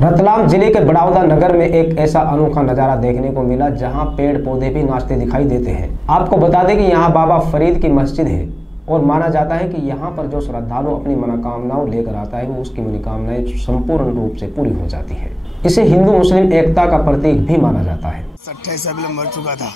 रतलाम ज़िले के बड़ौदा नगर में एक ऐसा अनोखा नज़ारा देखने को मिला, जहाँ पेड़ पौधे भी नाचते दिखाई देते हैं। आपको बता दें कि यहाँ बाबा फरीद की मस्जिद है और माना जाता है कि यहाँ पर जो श्रद्धालु अपनी मनोकामनाओं लेकर आता है, वो उसकी मनोकामनाएँ संपूर्ण रूप से पूरी हो जाती है। इसे हिंदू, मुस्लिम एकता का प्रतीक भी माना जाता है। अट्ठाईस साल मर चुका था।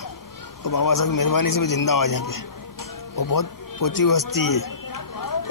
तो बाबा साहब मेहरबानी से भी ज़िंदा हुआ यहाँ पे वो बहुत ऊँची हस्ती है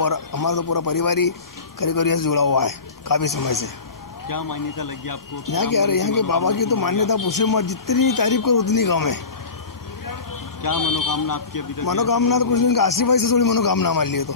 और हमारा तो पूरा परिवार ही करीब जुड़ा हुआ है, काफ़ी समय से। क्या मान्यता लगी आपको? यहाँ के अरे यहाँ के बाबा की तो मान्यता पूछे मत जितनी तारीफ़ करो उतनी कम है। क्या मनोकामना आपकी अभी तक? मनोकामना तो कुछ नहीं इनका आशीर्वाद से थोड़ी मनोकामना हमारे लिए तो।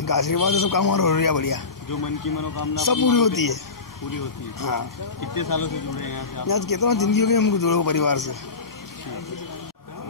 इनका आशीर्वाद से सब काम और हो रहा है बढ़िया। जो मन की मनोकामना सब पूरी होती है पूरी होती है। हाँ। कितने सालों से जुड़े हैं यहाँ से कितना ज़िंदगी हो गई हमको जुड़े हुए परिवार से।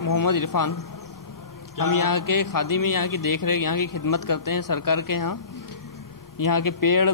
मोहम्मद इरफान हम यहाँ के खादी में यहाँ की देख रेख यहाँ की खिदमत करते हैं सरकार के यहाँ। यहाँ के पेड़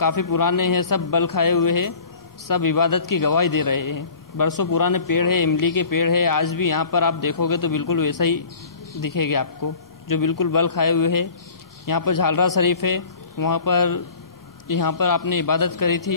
काफ़ी पुराने हैं, सब बल खाए हुए हैं, सब इबादत की गवाही दे रहे हैं। बरसों पुराने पेड़ है, इमली के पेड़ है, आज भी यहाँ पर आप देखोगे तो बिल्कुल वैसा ही दिखेगा आपको, जो बिल्कुल बल खाए हुए है। यहाँ पर झालरा शरीफ है, वहाँ पर, यहाँ पर आपने इबादत करी थी।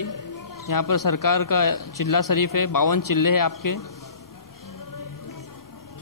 यहाँ पर सरकार का चिल्ला शरीफ है, बावन चिल्ले हैं आपके।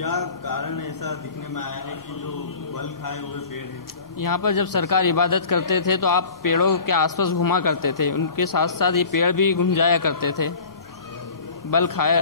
क्या कारण ऐसा दिखने में आया है कि जो बल खाए हुए पेड़ हैं? यहाँ पर जब सरकार इबादत करते थे तो आप पेड़ों के आसपास घुमा करते थे। उनके साथ साथ ये पेड़ भी घूम जाया करते थे। बल खाया।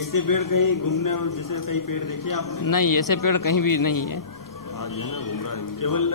ऐसे पेड़ कहीं घूमने और जैसे कई पेड़ देखे आपने? नहीं ऐसे पेड़ कहीं भी नहीं है। केवल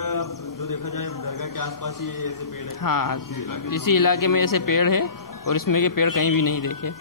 जो देखा जाए दरगाह के आसपास ही ऐसे पेड़ है। हाँ इसी इलाके में ऐसे पेड़ है और इसमें के पेड़ कहीं भी नहीं देखे।